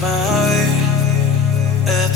Bye. my heart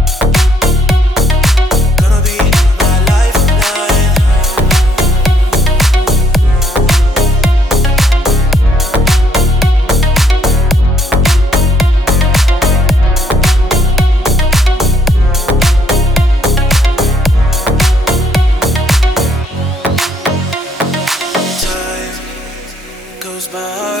goes by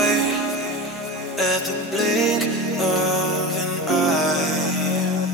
at the blink of an eye.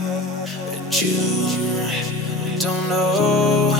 And you don't know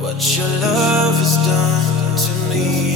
what your love has done to me.